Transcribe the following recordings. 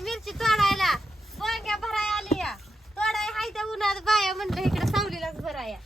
आली मिरची तोडायला. वांग्या भराय आली या तोडाय हाय त्या उन्हात बाया म्हणलं इकडे सावलीलाच भराया.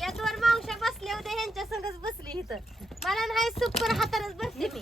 या दोन मावश्या बसल्या होत्या ह्यांच्या संगच बसली इथं. मला नाही सुपर हातानच बसली मी.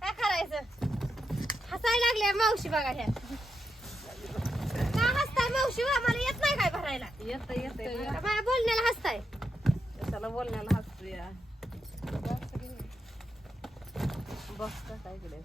काय करायचं? हसायला लागल्या मावशी बघा ह्या. का हसताय मावशी वा मला येत नाही काय भरायला. येत येत का माझ्या बोलण्याला हसताय? त्याला बोलण्याला हसतोया? बघ कसा इकडे.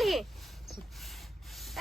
पडेल हे.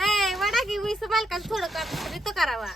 ए वडा की वीस मालकाचं थोडं काम तरी तो करावा.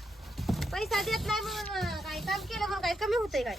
पैसा देत नाही म्हणून अं, काय काम केलं म्हणून काय कमी होतंय काय?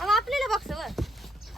अहो आपल्याला बघ वर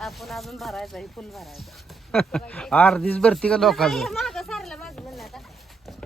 आपण अजून भरायचं फुल भरायचं अर्धीच भरती का लोकांचं? महाग सारलं माझं म्हणलं आता.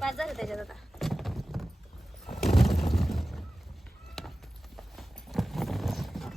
पाच झालं त्याच्यात आता.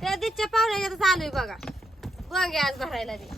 त्या दिसच्या पाहुण्याच्यात चालू आहे बघा. वांगे आज भरायला दे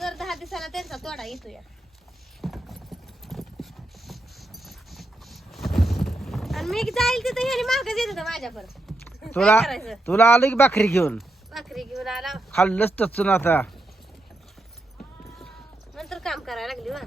जर दहा दिवसाला त्यांचा तोडा येतो या आणि मी जाईल तिथं ह्याने मागच येत होतं माझ्या परत तुला करायचं? तुला आलं की भाकरी घेऊन? भाकरी घेऊन आला. खाल्लंच टचून आता. नंतर काम करायला लागली वा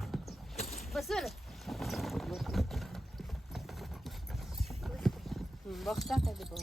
बसून. बघ टाकायचं तो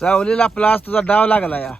सावलीला आपला आज तुझा डाव लागला या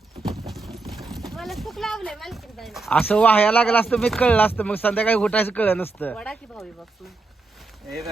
मला चूक लावलंय मालकीन बाईला असं वाहायला लागलं असतं मी कळलं असतं. मग संध्याकाळी उठायचं कळलं नसतं. वडा की भावी बघ ना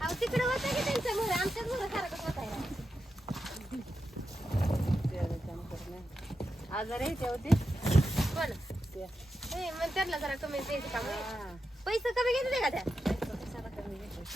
अहो तिकडे होतं की त्यांच्या मुलं आमच्याच मुलं सारखं होताय आजार आहे होती. पण ते. हे मग त्यांना जरा कमी द्यायचं का मग? हा. पैसे कमी घेते का त्या पैसा कशाला कमी घेते?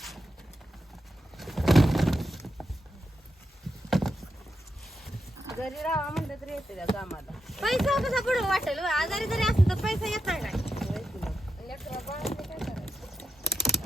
घरी राहा म्हणलं तरी येते त्या कामाला पैसा कसा पुढे वाटेल हो? आजारी जरी असलं तर पैसा येत नाही काय होय की मग. लेकरं बाळांनी काय करायचं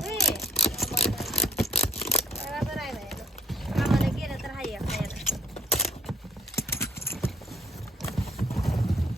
हे. काय बरं आहे बाई. कामाला गेलं तर हाय या खायला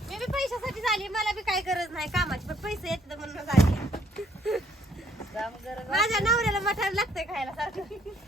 मी बी पैशासाठी झाली मला बी काय गरज नाही कामाची पण पैसे येतात म्हणून झाली काम गरज माझ्या नवऱ्याला मठायला लागतंय खायला सारखं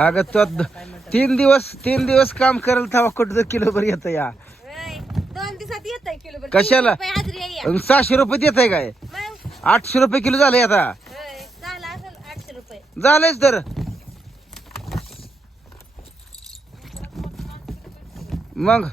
अगं तो तीन दिवस तीन दिवस काम करेल तेव्हा कुठं किलो भर येतं या? होय. दोन दिवसात येत आहे किलो कशाला? सहाशे रुपये देत आहे काय? आठशे रुपये किलो झाले आता. झालेच तर. मग?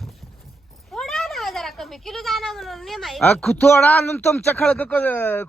थोडं आणून तुमच्या खळग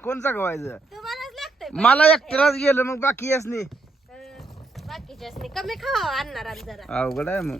कोण जगवायचं? मला एकट्यालाच गेलं मग बाकी याच नाही. बाकीच्यासनी कमी खावा आणणार जरा. अवघड आहे मग.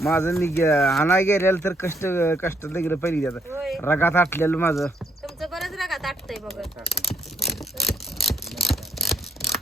माझं मी गे- आणा गेलेलं तर कष्ट कष्ट लगेलं पहिली जात होय. रगात आटलेलं माझं. तुमचं बरंच रागात आटतंय मग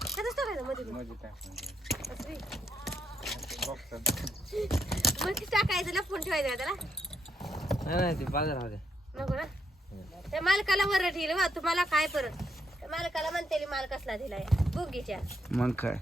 खरंच टाकायचं मध्ये मग. असं बी. मध्ये टाकायचं लपून ठेवायचं का त्याला? नाही ते बाजार नको ना. त्या मालकाला वर ठेवलं वा तुम्हाला काय परत? त्या मालकाला म्हणते माल कसला दिलाय. बुगीच्या मग काय?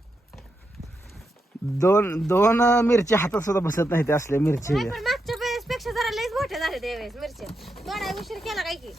दोन दोन मिरच्या हातात सुद्धा बसत नाही ते असल्या मिरची. नाही पण मागच्या वेळेस पेक्षा जरा लईच मोठे झाले त्यावेळेस मिरच्या. तोडाय उशीर केला काय की?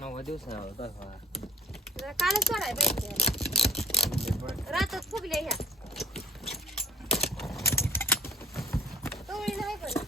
नऊ दिवस जरा कालच तोडाय पाहिजे. रातच फुगले ह्या. कवळी नाही पण.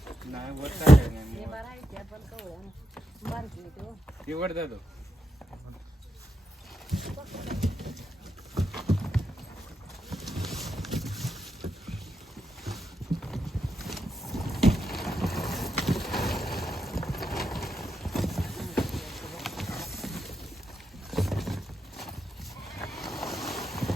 हे बरं आहे ते पण कवळ्या ना. बारकी आहे ते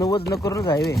तिथनं वजन करून रे.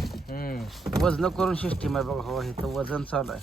वजन करून सिस्टीम आहे बघा हो इथं वजन चालू आहे.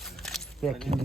पॅकिंग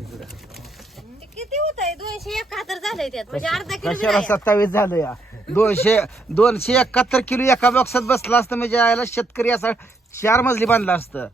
ते किती होत आहे दोनशे एकाहत्तर झालंय त्यात. म्हणजे अर्धा कशाला. सत्तावीस झालं या? दोनशे दोनशे एकाहत्तर किलो एका बॉक्सात बसला असतं म्हणजे यायला शेतकरी असा चार मजली बांधला असतं.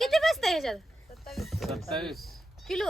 किती बसत ह्याच्यात? किलो?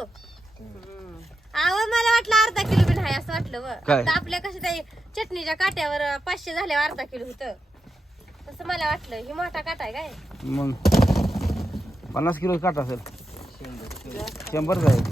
अहो मला वाटलं अर्धा किलो बी नाही असं वाटलं व. काय? आता आपल्या कसं त्या चटणीच्या काट्यावर पाचशे झाल्यावर अर्धा किलो होतं. तसं मला वाटलं ही मोठा काटा आहे काय? मग पन्नास किलो काट असेल. शंभर जाईल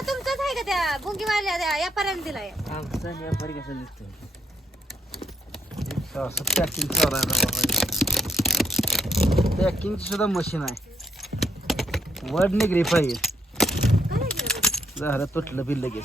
तुझाच आहे का त्या बुंगीवाल्या त्या व्यापाऱ्याने दिलाय? आमचा व्यापारी कसा चालू आहे ना बाबा. पॅकिंगची सुद्धा मशीन आहे. वड पाहिजे आहे. की रे? झालं तुटलं बिल लगेच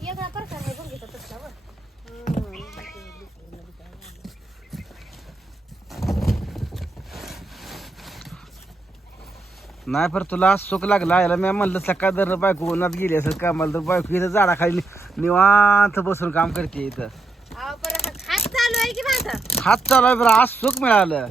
वेगळा प्रकार आहे बुंगीचा तसला वर. नाही पर तुला सुख लागला याला मी म्हणलं सकाळ दर बायको उन्हात गेली असेल कामाला तर बायको इथं झाडाखाली निवांत बसून काम करते इथं. अहो, परत हात चालू आहे की माझा? हात चालू आहे बरं आज सुख मिळालं.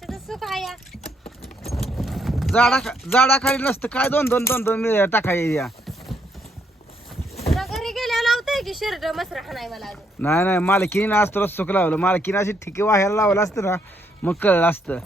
कसं सुख आहे या? झाडा झाडाखाली नसतं काय दोन दोन दोन दोन मिळ्या टाकाय या. तुला घरी गेल्यावर लावताय की शर्ट मसरा हाणाय मला अजून? नाही नाही मालकीने आज तुला सुख लावलं. मालकीने अशी ठिके वाह्याला लावलं असतं ना मग कळलं असतं.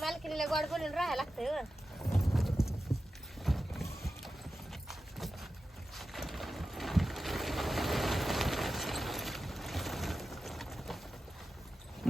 मालकीनीला गोड बोलून राहायला लागतंय हो.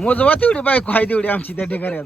मोजवा तेवढी बायको आहे तेवढी आमची त्या ठिकाणी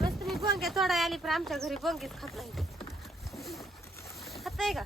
मस्त मी बोंग्या तोडाय आली पण आमच्या घरी बोंगीच खात नाही. खात का?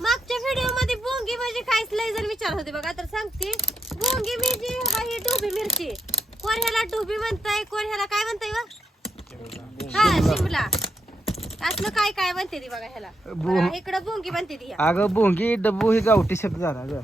मागच्या व्हिडिओमध्ये बोंगी म्हणजे काहीच लय जण विचार होते बघा तर सांगते. बोंगी म्हणजे हा ही ढोबी मिरची. कोण ह्याला ढोबी म्हणताय कोण ह्याला काय म्हणताय वा? हा शिमला. असलं काय काय म्हणते ती बघा ह्याला. इकडं बोंगी म्हणते ती. अगं बोंगी डब्बू ही गावठी शब्द झाला ग.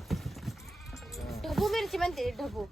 ढबू मिरची म्हणते ढबू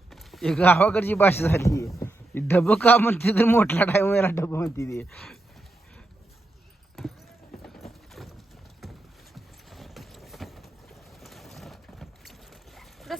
ही गावाकडची भाषा झाली. डब्बू का म्हणते तर मोठला टाइम याला म्हणते ती.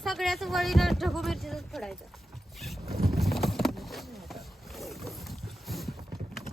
सगळ्याच वळीनं ढबू मिरचीच फोडायचं.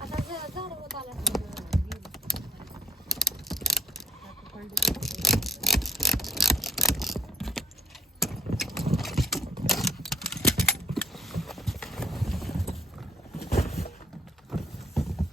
आता झाड होत आलं.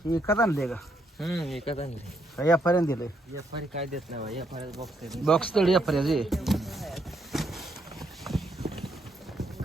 विकत आणले का? हम्म विकत आणले का यापर्यंत दिले व्यापारी काय देत नाही बा व्यापारी बॉक्स बॉक्स तेवढी यापर्यंत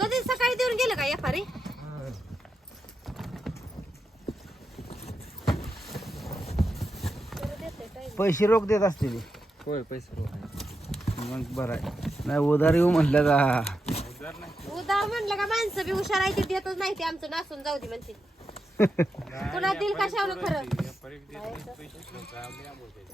कधी सकाळी देऊन गेलं का व्यापारी पैसे रोख देत असतील. होय पैसे रोख. मग बरं आहे. नाही उधार येऊ म्हटलं का? उदा म्हणलं का? माणसं बी हुशार आहे ते देतच नाही ते आमचं. नासून जाऊ दे म्हणते. पुन्हा दिल कशावलं खरं?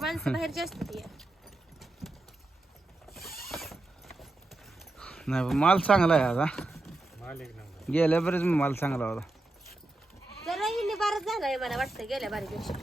माणसं बाहेरची असते ती. नाही पण माल चांगला आहे आता. गेल्या बरेच माल चांगला होता. जरा हिने बारच झालाय मला वाटतं गेल्या बारीपेक्षा.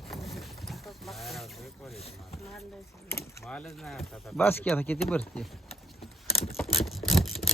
बस की आता किती भरते?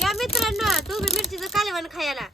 या मित्रांनो तुम्ही मिरचीचं कालवण खायला.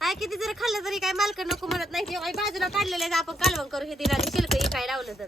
काय किती जर खाल्लं तरी काय मालक नको म्हणत नाही. तेव्हा बाजूला काढलेलं आहे, आपण कालवण करू. हे दिला शिल्क काय लावलं तर.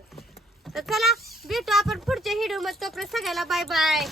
तर चला भेटू आपण पुढच्या व्हिडिओमध्ये तोपर्यंत सगळ्याला बाय बाय